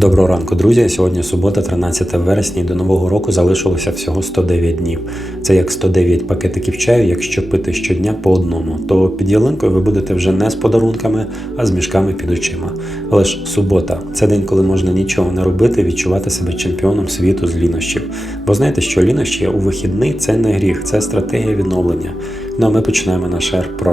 Доброго ранку, друзі. Сьогодні субота, 13 вересня, до нового року залишилося всього 109 днів. Це як 109 пакетиків чаю, якщо пити щодня по одному. То під ялинкою ви будете вже не з подарунками, а з мішками під очима. Але ж субота це день, коли можна нічого не робити, відчувати себе чемпіоном світу з лінощів. Бо знаєте, що лінощі у вихідний це не гріх, це стратегія відновлення. Ну а ми починаємо наш ер про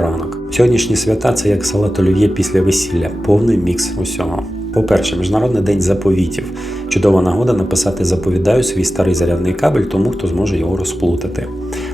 ранок. Сьогоднішні свята це як салат олів'є після весілля, повний мікс усього. По-перше, Міжнародний день заповітів. Чудова нагода написати заповідаю свій старий зарядний кабель тому, хто зможе його розплутати.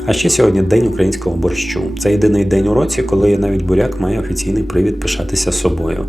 А ще сьогодні день українського борщу. Це єдиний день у році, коли навіть буряк має офіційний привід пишатися собою.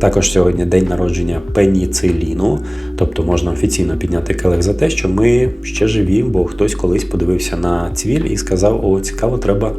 Також сьогодні день народження пеніциліну, тобто можна офіційно підняти келих за те, що ми ще живі, бо хтось колись подивився на цвіль і сказав: О, цікаво, треба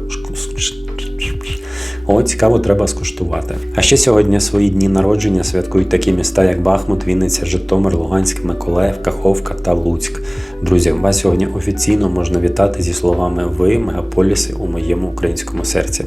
о, цікаво, треба скуштувати. А ще сьогодні свої дні народження святкують такі міста, як Бахмут, Вінниця, Житомир, Луганськ, Миколаїв, Каховка та Луцьк. Друзі, вас сьогодні офіційно можна вітати зі словами Ви мегаполіси у моєму українському серці.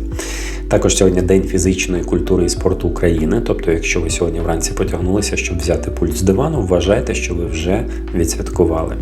Також сьогодні День фізичної культури і спорту України. Тобто, якщо ви сьогодні вранці потягнулися, щоб взяти пульт з дивану, вважайте, що ви вже відсвяткували.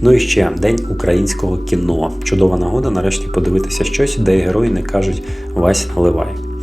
Ну і ще День українського кіно. Чудова нагода нарешті подивитися щось, де герої не кажуть Вась наливай.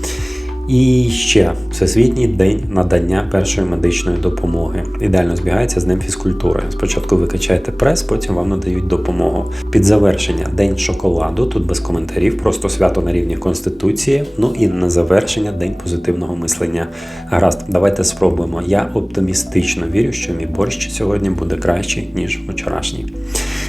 І ще Всесвітній день надання першої медичної допомоги. Ідеально збігається з Днем фізкультури. Спочатку ви качаєте прес, потім вам надають допомогу. Під завершення День шоколаду. Тут без коментарів, просто свято на рівні Конституції. Ну і на завершення День позитивного мислення. Гаразд, давайте спробуємо. Я оптимістично вірю, що мій борщ сьогодні буде кращий, ніж вчорашній.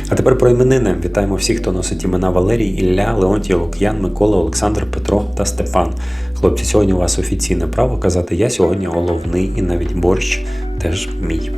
А тепер про іменини. Вітаємо всіх, хто носить імена Валерій, Ілля, Леонтій, Лук'ян, Микола, Олександр, Петро та Степан. Хлопці, сьогодні у вас офіційне право казати Я сьогодні головний і навіть борщ теж мій.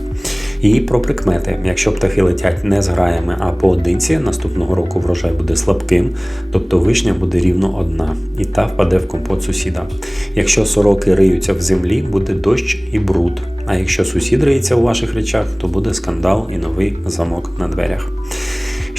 І про прикмети. Якщо птахи летять не з граями, а поодинці, наступного року врожай буде слабким, тобто вишня буде рівно одна, і та впаде в компот сусіда. Якщо сороки риються в землі, буде дощ і бруд. А якщо сусід риється у ваших речах, то буде скандал і новий замок на дверях.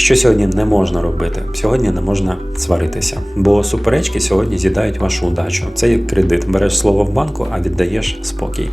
Що сьогодні не можна робити? Сьогодні не можна сваритися, бо суперечки сьогодні з'їдають вашу удачу. Це як кредит. Береш слово в банку, а віддаєш спокій.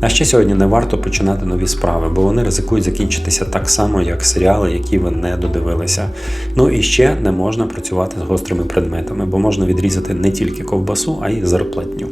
А ще сьогодні не варто починати нові справи, бо вони ризикують закінчитися так само, як серіали, які ви не додивилися. Ну і ще не можна працювати з гострими предметами, бо можна відрізати не тільки ковбасу, а й зарплатню.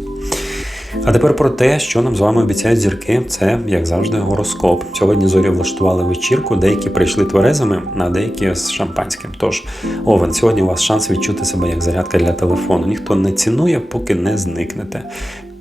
А тепер про те, що нам з вами обіцяють зірки, це як завжди гороскоп. Сьогодні зорі влаштували вечірку, деякі прийшли тверезими, а деякі з шампанським. Тож, Овен, сьогодні у вас шанс відчути себе як зарядка для телефону. Ніхто не цінує, поки не зникнете.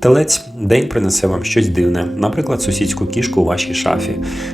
Телець день принесе вам щось дивне, наприклад, сусідську кішку у вашій шафі.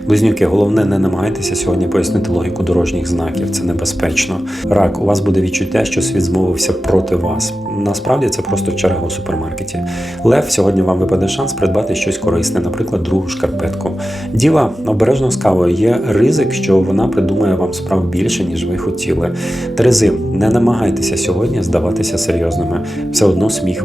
Близнюки, головне, не намагайтеся сьогодні пояснити логіку дорожніх знаків, це небезпечно. Рак, у вас буде відчуття, що світ змовився проти вас. Насправді це просто черга у супермаркеті. Лев, сьогодні вам випаде шанс придбати щось корисне, наприклад, другу шкарпетку. Діва, обережно з кавою, є ризик, що вона придумає вам справ більше, ніж ви хотіли. Терези, не намагайтеся сьогодні здаватися серйозними, все одно сміх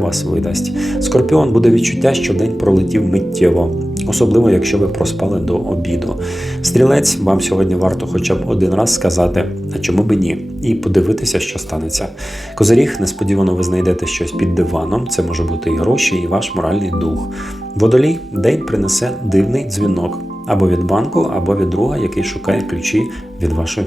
вас видасть. Скорпіон буде відчуття, що день пролетів миттєво, особливо якщо ви проспали до обіду. Стрілець, вам сьогодні варто хоча б один раз сказати, а чому би ні, і подивитися, що станеться. Козиріг, несподівано ви знайдете щось під диваном, це може бути і гроші, і ваш моральний дух. Водолій день принесе дивний дзвінок. Або від банку, або від друга, який шукає ключі від вашої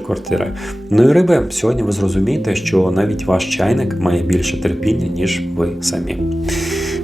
квартири. Ну і риби, сьогодні ви зрозумієте, що навіть ваш чайник має більше терпіння, ніж ви самі.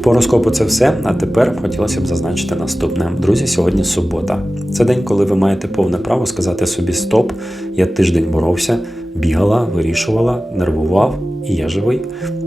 По гороскопу це все. А тепер хотілося б зазначити наступне. Друзі, сьогодні субота. Це день, коли ви маєте повне право сказати собі Стоп, я тиждень боровся, бігала, вирішувала, нервував, і я живий.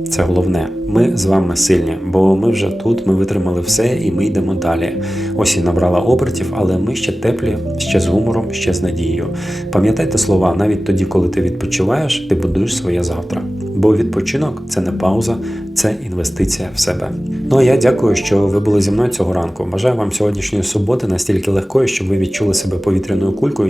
Це головне. Ми з вами сильні, бо ми вже тут, ми витримали все і ми йдемо далі. Осінь набрала обертів, але ми ще теплі, ще з гумором, ще з надією. Пам'ятайте слова, навіть тоді, коли ти відпочиваєш, ти будуєш своє завтра. Бо відпочинок це не пауза, це інвестиція в себе. Ну а я дякую, що ви були зі мною цього ранку. Бажаю вам сьогоднішньої суботи настільки легкою, щоб ви відчули себе повітряною кулькою,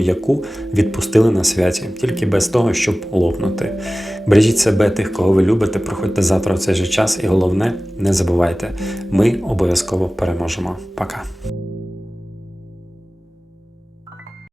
яку відпустили на святі, тільки без того, щоб лопнути. Бережіть себе, тих, кого ви любите, проходьте завтра в цей же час, і головне, не забувайте, ми обов'язково переможемо. Пока.